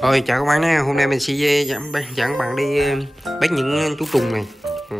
Ôi chào các bạn nha, hôm nay mình sẽ dẫn, dẫn các bạn đi ờ, bắt những ờ, chú trùng này. Ừ,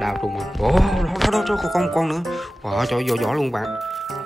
Đào trùng này. Ồ, đó, đó, đó, đó, có con con nữa. Wow, cho vô vỏ luôn bạn.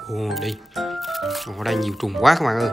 Ồ, đi. Ở đây nhiều trùng quá các bạn ơi.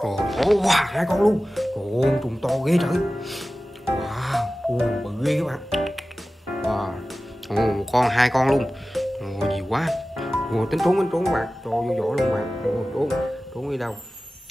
Ồ, oh, wow, hai con luôn. Ồ, trùng to ghê trời. Wow, ồ, bự ghê các bạn. Wow. Ồ, một con, hai con luôn. Ồ, nhiều quá ngồi tính trốn tính trốn bạn. Cho vô vỏ luôn bạn. Ngồi trốn trốn đi đâu.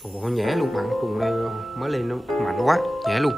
Ồ, nhẹ luôn bạn. Tuần này ờ, mới lên nó mạnh quá. Nhẹ luôn.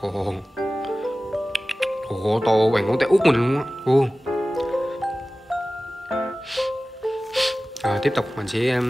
Ồ, ồ, ồ to bằng ngón tay út mình luôn á. Ồ. Rồi tiếp tục. Mình sẽ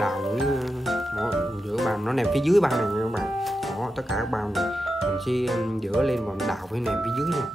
đào những ờ, mỗi giữa bàn nó nằm phía dưới bao này nha các bạn. Đó tất cả các bao này. Mình sẽ giữa lên và đào với nằm phía dưới nha.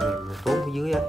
Nằm trốn phía dưới á.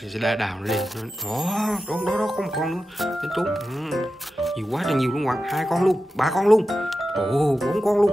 Mình sẽ đã đào nó lên. Đó đó đó đó có một con nữa. Đến trốn ừ. nhiều quá là nhiều luôn bạn hai con luôn ba con luôn. Ồ bốn con luôn.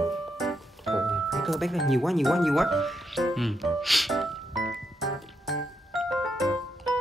Ồ cái cơ bé nhiều quá nhiều quá nhiều quá. Ừ.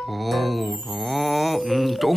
ồ đó. Ừ, trốn.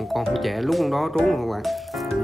Một con trẻ lúc con đó trốn rồi các bạn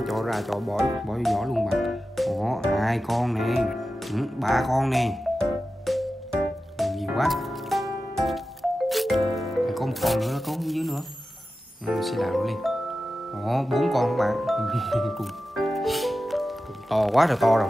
cho ra cho bỏ bỏ vô vỏ luôn bạn ủa hai con nè. Ừ, ba con nè. Nhiều quá. Có một con nữa nó trốn dưới nữa. Ừ, sẽ đào nó lên. Ủa bốn con các bạn. To quá rồi to rồi.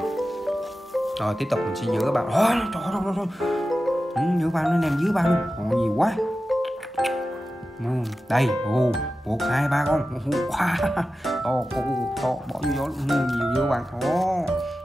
Rồi tiếp tục mình sẽ giữ các bạn. Ồ trời ơi trời ơi ừ, giữ bạn nó nằm dưới bạn luôn. Ồ nhiều quá. Ừ, đây ồ một hai ba con. Ừ, quá. To to to, bỏ vô vô ừ, nhiều vô bạn. Đó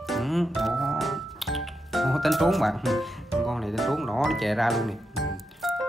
đó ồ. Tính trốn bạn. Con này tính trốn nó nó chạy ra luôn nè.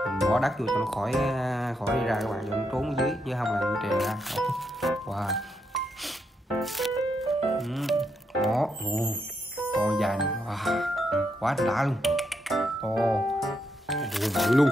Mình bỏ đất vô cho nó khỏi à, khỏi đi ra các bạn. Cho nó trốn dưới chứ không là nó chạy ra. Wow. Đó ồ to dài này wow. quá đã luôn. To bự luôn.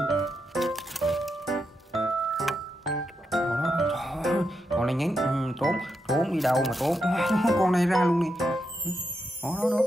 Con này nhánh ừ, trốn trốn đi đâu mà trốn? Con này ra luôn đi, đó đó đó.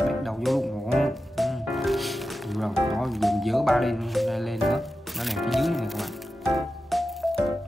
Bắt đầu vô luôn đó ừ. rồi nó dùng giữa ba lên lên nữa. Nó này phía dưới này các bạn.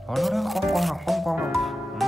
Đó đó đó con con nào con con nào. Ừ.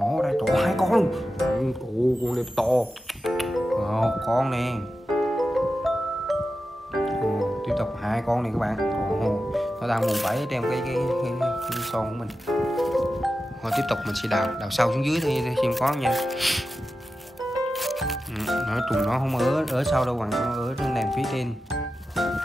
Đó đây tổ hai con luôn. Ừ, Ồ con đẹp to. Ờ, Ồ, con nè. Ừ, tiếp tục hai con này các bạn. Ồ, nó đang buồn vẫy trên cái cái, cái, cái son của mình rồi tiếp tục mình sẽ đào đào sâu xuống dưới thì xem có nha. Ừ, chung trùng nó không ở ở sau đâu bạn nó ở trên đèn phía trên.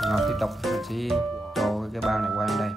Rồi tiếp tục mình sẽ cho cái bao này qua đây.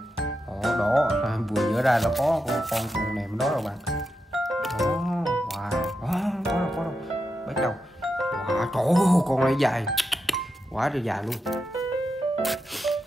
Đó đó à, vừa nhớ ra nó có con, con trùng nèm đó rồi bạn. Đó wow đó có đâu có đâu bắt đầu. Wow trời ơi con này dài. Quá trời dài luôn.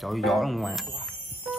Trời giỏ luôn ngoài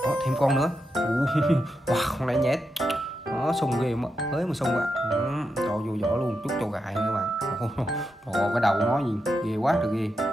đó thêm con nữa. Wow con này nhét nó sung ghê mà mới mà sung ạ. Ừ, cho vô vỏ luôn chút cho gại nữa bạn. Ồ cái đầu nó gì ghê quá trời ghê.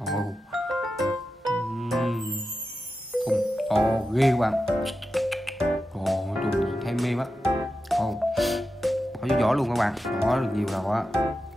Ồ. Thùng to ghê bạn. Ồ trùng thấy mê quá. Ồ bỏ vô vỏ luôn các bạn. Nó được nhiều đầu á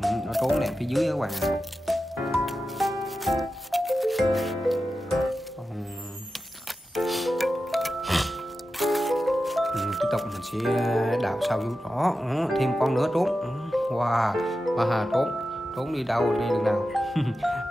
ừ, nó trốn đẹp phía dưới các bạn. Sẽ đào sâu vô đó ừ, thêm con nữa trốn ừ, wow wow trốn trốn đi đâu đi đường nào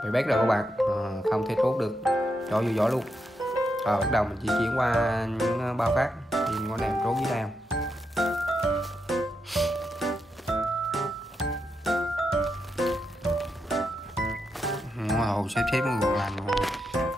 bị bắt rồi các bạn à, không thể trốn được cho vô giỏ luôn rồi bắt đầu mình chỉ chuyển qua những bao khác nhìn con em trốn dưới đây wow xếp xếp một làm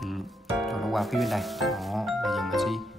ừ, cho nó qua phía bên đây đó bây giờ mình sẽ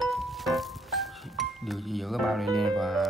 đưa giữa cái bao này lên và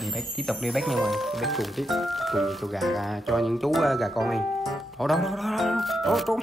đi bắt tiếp tục đi bắt nha mọi người. Bắt chuồng tiếp chuồng cho gà, ra cho những chú ờ, gà con này đó đó đó đó đó, đó trốn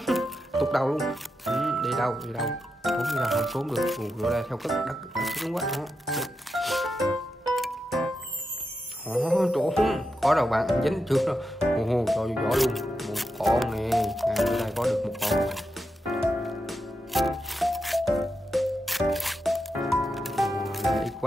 tụt đầu luôn. Ừ, đi đâu đi đâu? Trốn đi đâu không trốn được. Ngủ vô đây theo cất đất. Xuống quá đó. Ồ, trốn có đâu bạn dính trước rồi, ồ cho vô luôn. Một con nè. Ngày bữa đây có được một con rồi.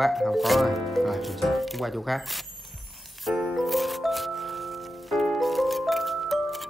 Quá không có rồi. Rồi mình sẽ qua chỗ khác.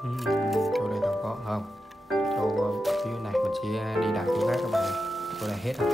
Uhm, chỗ đây đâu có không. Chỗ phía này mình sẽ đi đặt chỗ khác các bạn chỗ này hết rồi.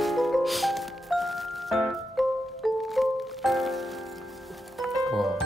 Wow.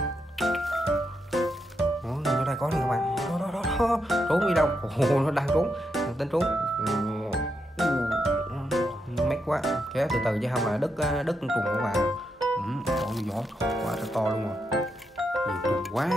Đó, đây có này các bạn? Đó đó đó, đó. trốn đi đâu? Ồ, nó đang trốn. Thằng tính trốn quá. Kéo từ từ chứ không là đất à, đất trùng các bạn ừ, gió giỏ quá to luôn rồi. Nhiều trùng quá.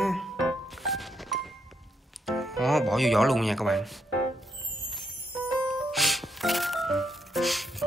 Đó bỏ vô vỏ luôn nha các bạn.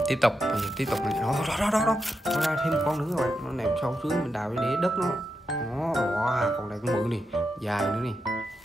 Tiếp tục tiếp tục. Mình đó đó đó đó. Nó ra thêm một con nữa các bạn. Nó nằm sâu xuống mình đào để đất nó. Đó wow, còn này con bự này dài nữa nè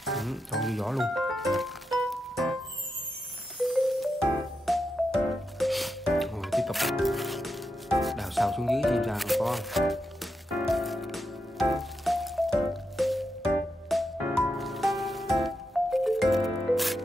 ừ, cho vô vỏ luôn. Xuống dưới xem sao còn có.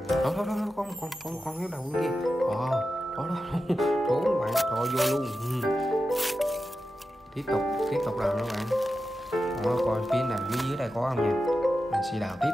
Đó đó đó con con con con cái đầu kia. Ờ đó đó trốn bạn trò vô luôn. Ừ. tiếp tục tiếp tục làm nữa bạn. Đó coi phía nào dưới dưới đây có không nha? Mình sẽ đào tiếp.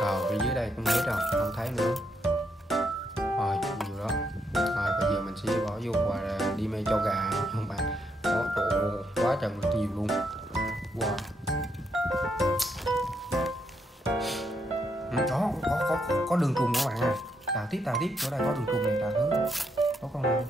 Ờ phía dưới đây cũng biết rồi, không thấy nữa. Quá trời nhiều luôn. Wow. Ừ, Đó có có có, đường trùng các bạn à đào tiếp đào tiếp chỗ đây có đường trùng này đào thứ có con nào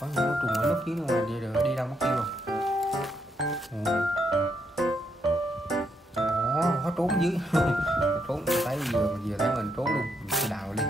có những con trùng ở lớp phía ngoài đi được đi đâu mất tiêu rồi. Đó nó trốn dưới. Trốn thấy vừa vừa thấy mình trốn luôn. Mình đào đi.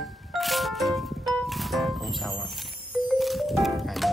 Trốn sao à? Này.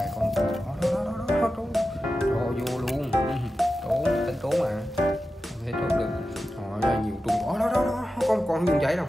Con con dùng chảy đâu.